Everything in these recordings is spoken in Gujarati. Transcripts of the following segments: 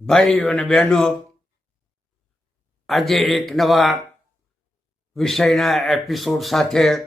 ભાઈઓ અને બહેનો, આજે એક નવા વિષયના એપિસોડ સાથે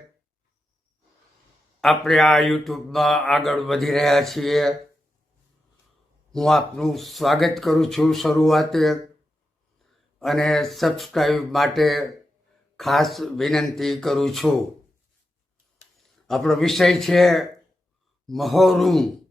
આપણે આ યુટ્યુબમાં આગળ વધી રહ્યા છીએ. હું આપનું સ્વાગત કરું છું શરૂઆતે અને સબસ્ક્રાઈબ માટે ખાસ વિનંતી કરું છું. આપણો વિષય છે મહોરું.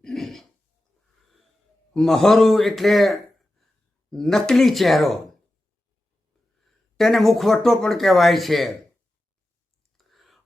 મહોરું એટલે નકલી ચહેરો. તેને મુખવટો પણ કહેવાય છે.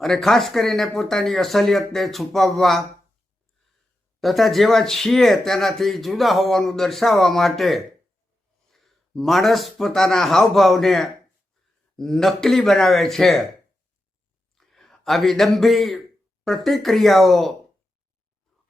અને ખાસ કરીને પોતાની અસલિયતને છુપાવવા તથા જેવા છીએ તેનાથી જુદા હોવાનું દર્શાવવા માટે માણસ પોતાના હાવભાવને નકલી બનાવે છે. આવી દંભી પ્રતિક્રિયાઓ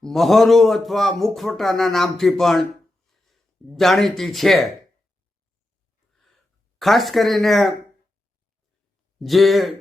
મહોરું અથવા મુખવટાના નામથી પણ જાણીતી છે. ખાસ કરીને જે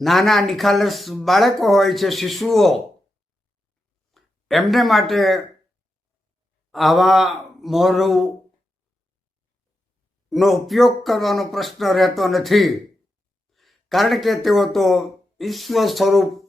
નાના નિખાલસ બાળકો હોય છે, શિશુઓ, એમને માટે આવા મોરું નો ઉપયોગ કરવાનો પ્રશ્ન રહેતો નથી. કારણ કે તેઓ તો ઈશ્વર સ્વરૂપ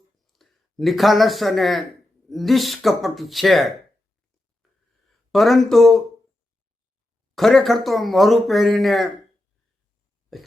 નિખાલસ અને નિષ્કપટ છે. પરંતુ ખરેખર તો મોરું પહેરીને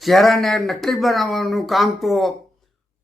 ચહેરાને નકલી બનાવવાનું કામ તો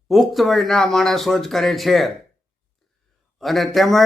પુખ્ત વયના માણસો જ કરે છે. અને તેમાં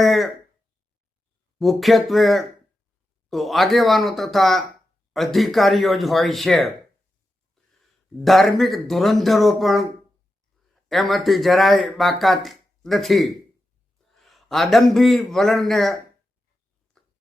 મુખ્યત્વે તો આગેવાનો તથા અધિકારીઓ જ હોય છે. ધાર્મિક ધુરંધરો પણ એમાંથી જરાય બાકાત નથી. આદંભી વલણને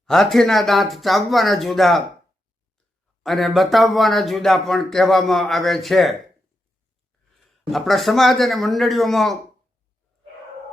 હાથીના દાંત ચાવવાના જુદા અને બતાવવાના જુદા પણ કહેવામાં આવે છે. આપણા સમાજ અને મંડળીઓમાં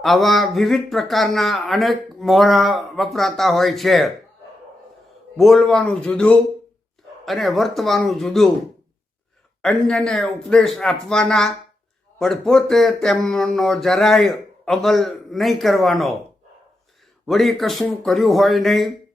આવા વિવિધ પ્રકારના અનેક મોહરા વપરાતા હોય છે. બોલવાનું જુદું અને વર્તવાનું જુદું. અન્યને ઉપદેશ આપવાના, પણ પોતે તેમનો જરાય અમલ નહીં કરવાનો. વળી કશું કર્યું હોય નહીં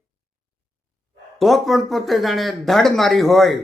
તો પણ પોતે જાણે ધડ મારી હોય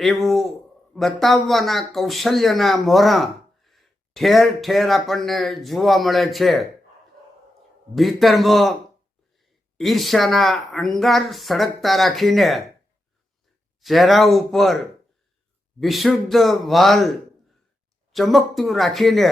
એવું બતાવવાના કૌશલ્યના મોહરા ઠેર ઠેર આપણને જોવા મળે છે. ભીતરમાં ઈર્ષ્યાના અંગાર સળગતા રાખીને ચહેરા ઉપર વિશુદ્ધ વાલ ચમકતું રાખીને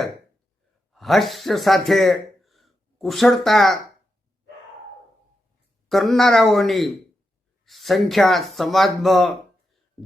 હાસ્ય સાથે કુશળતા કરનારાઓની સંખ્યા સમાજમાં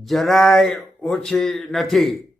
જરાય ઓછી નથી.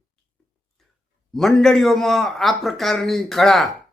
મંડળીઓમાં આ પ્રકારની કળા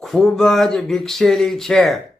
ખૂબ જ વિકસેલી છે.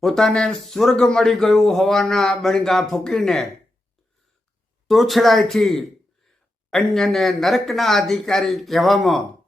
પોતાને સ્વર્ગ મળી ગયું હોવાના બણગા ફૂકીને તોછડાઈથી અન્યને નરકના અધિકારી કહેવામાં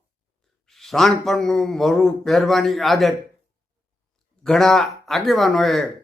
શાણપણનું મોડું પહેરવાની આદત ઘણા આગેવાનોએ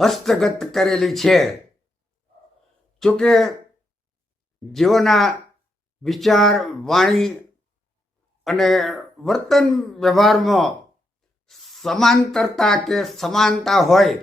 હસ્તગત કરેલી છે. જોકે જેઓના વિચાર, વાણી અને વર્તન વ્યવહારમાં સમાંતરતા કે સમાનતા હોય,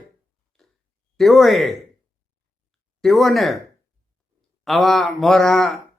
તેઓએ તેઓને આવા મોરા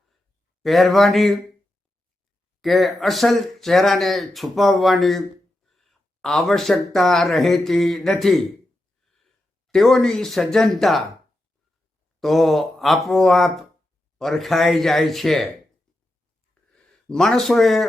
પહેરવાની કે અસલ ચહેરાને છુપાવવાની આવશ્યકતા રહેતી નથી. તેઓની સજ્જનતા તો આપોઆપ પરખાઈ જાય છે. માણસોએ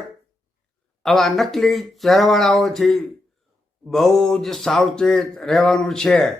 આવા નકલી ચહેરાવાળાઓથી બહુ જ સાવચેત રહેવાનું છે.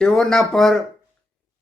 તેઓના પર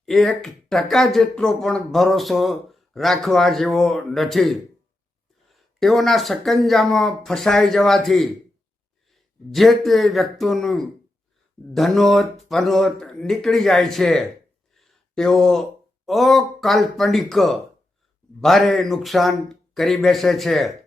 એક ટકા જેટલો પણ ભરોસો રાખવા જેવો નથી. તેઓના સકંજામાં ફસાઈ જવાથી જે તે વ્યક્તિનું ધનોત, પનોત નીકળી જાય છે. તેઓ અકાલ્પનિક ભારે નુકસાન કરી બેસે છે.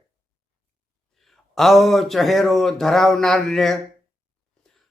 આવો ચહેરો ધરાવનારને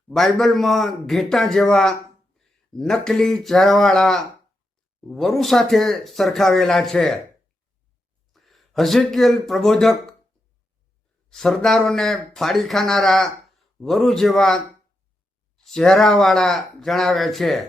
બાઇબલમાં ઘેટા જેવા નકલી ચહેરાવાળા વરુ સાથે સરખાવેલા છે. હઝેકિયલ પ્રબોધક સરદારોને ફાડી ખાનારા વરુ જેવા ચહેરાવાળા જણાવે છે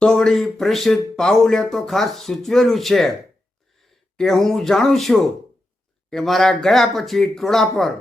તો વળી પ્રસિદ્ધ પાઉલે તો ખાસ સૂચવેલું છે કે હું જાણું છું કે મારા ગયા પછી ટોળા પર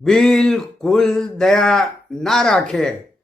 બિલકુલ દયા ના રાખે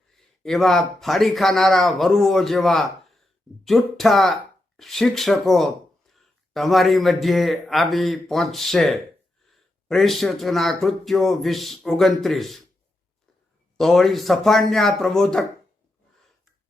એવા ફાડી ખાનારા વરુઓ જેવા જુઠ્ઠા શિક્ષકો તમારી મધ્યે આવી પહોંચશે. પ્રેષિતના કૃત્યો વીસ ઓગણત્રીસ. તો વળી સફાન્યા પ્રબોધક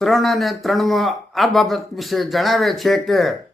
ત્રણ અને ત્રણમાં આ બાબત વિશે જણાવે છે કે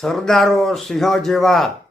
સરદારો સિંહ જેવા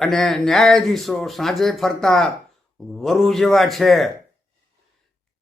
અને ન્યાયાધીશો સાંજે ફરતા વરુ જેવા છે.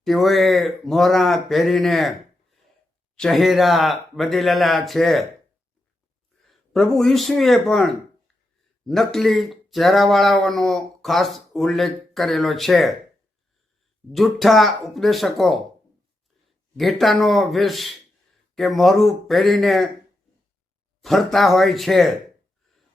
તેઓએ મોરા પહેરીને ચહેરા બદલેલા છે. પ્રભુ ઈસુએ પણ નકલી ચહેરાવાળાઓનો ખાસ ઉલ્લેખ કરેલો છે. જુઠ્ઠા ઉપદેશકો, ઘેટાનો વેશ કે મોરું પહેરીને ફરતા હોય છે,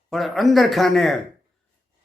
પણ અંદરખાને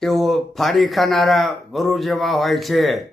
તેઓ ફાડી ખાનારા વરુ જેવા હોય છે.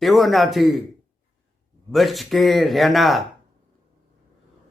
તેઓનાથી બચકે રહેના.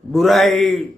બુરાઈ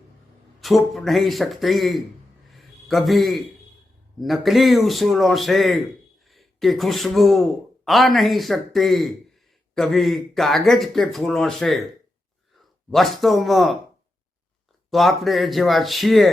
છુપ નહીં શકતી. કભી નકલી ઉસૂલો છે કે ખુશ્બુ आ नहीं सकती कभी कागज के फूलों से વાસ્તવમાં તો આપણે જેવા છીએ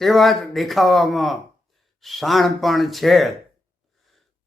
તેવા જ દેખાવામાં શાણપણ છે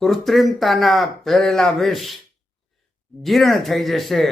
કૃત્રિમતાના પહેરેલા વેશ જીર્ણ થઈ જશે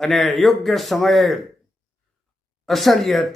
અને યોગ્ય સમયે અસલિયત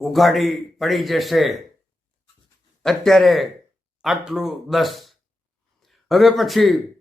ઉઘાડી પડી જશે અત્યારે આટલું બસ હવે પછી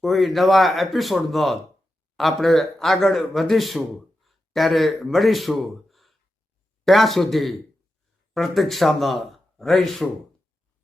કોઈ નવા એપિસોડમાં આપણે આગળ વધીશું, ત્યારે મળીશું. ત્યાં સુધી પ્રતીક્ષામાં રહીશું.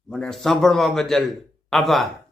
મને સાંભળવા બદલ આભાર.